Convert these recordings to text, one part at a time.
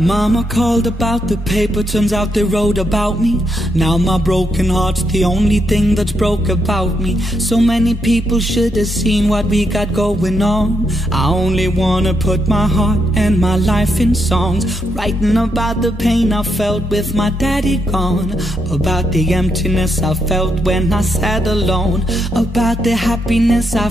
Mama called about the paper, turns out they wrote about me. Now my broken heart's the only thing that's broke about me. So many people should have seen what we got going on. I only wanna put my heart and my life in songs. Writing about the pain I felt with my daddy gone. About the emptiness I felt when I sat alone. About the happiness I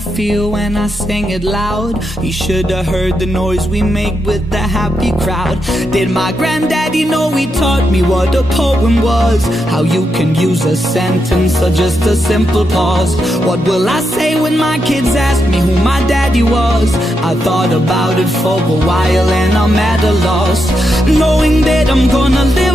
feel when I sing it loud. You should have heard the noise we make with the happy crowd. Did my granddaddy know he taught me what a poem was? How you can use a sentence or just a simple pause. What will I say when my kids ask me who my daddy was? I thought about it for a while and I'm at a loss. Knowing that I'm gonna live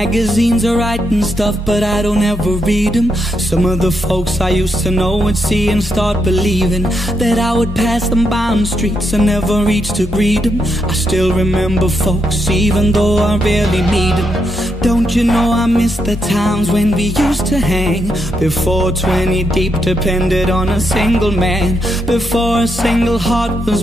Magazines are writing stuff, but I don't ever read them. Some of the folks I used to know would see and start believing that I would pass them by on streets and never reach to greet them. I still remember folks, even though I rarely meet them. Don't you know I miss the times when we used to hang? Before 20 deep depended on a single man. Before a single heart was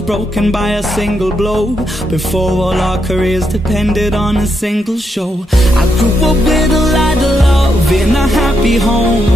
broken by a single blow. Before all our careers depended on a single show. I grew up with a lot of love in a happy home.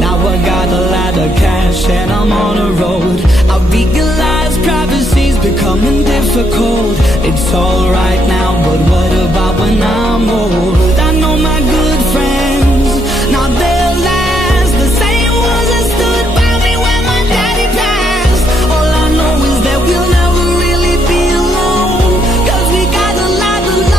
Now I got a lot of cash and I'm on a road. I realize privacy's becoming difficult. It's alright now, but what about when I'm old?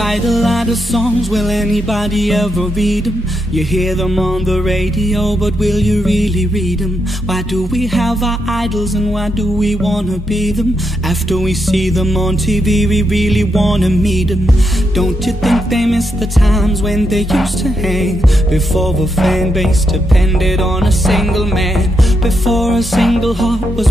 Write a lot of songs, will anybody ever read them? You hear them on the radio, but will you really read them? Why do we have our idols and why do we wanna be them? After we see them on TV, we really wanna meet them. Don't you think they miss the times when they used to hang? Before a fan base depended on a single man. Before a single heart was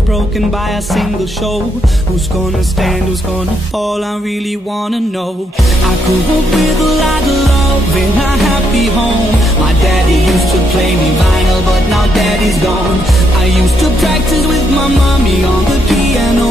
broken by a single show. Who's gonna stand, who's gonna fall? I really wanna know. I grew up with a lot of love in a happy home. My daddy used to play me vinyl, but now daddy's gone. I used to practice with my mommy on the piano.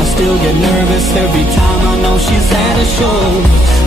I still get nervous every time I know she's at a show.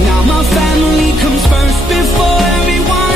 Now my family comes first before everyone.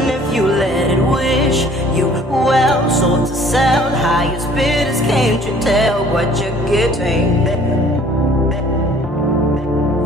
Confusion if you let it wish you well. Sold to sell, highest bidders, can't you tell what you're getting?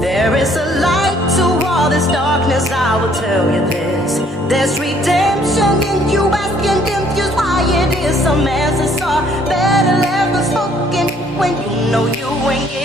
There is a light to all this darkness, I will tell you this. There's redemption in you asking confused why it is some answers are better left unspoken when you know you ain't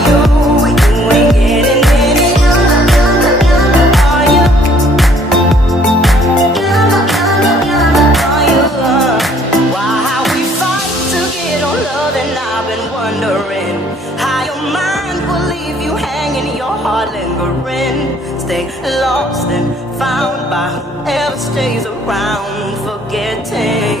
Stay lost and found by whoever stays around, forgetting.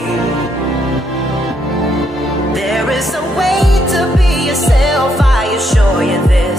There is a way to be yourself, I assure you this.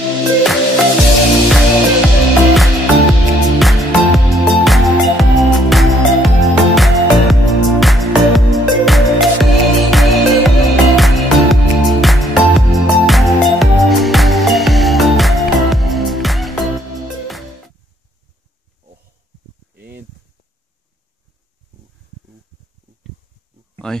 Nei.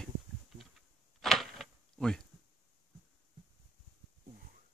Oi.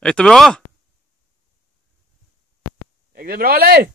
Gikk det bra? Gikk det bra, eller?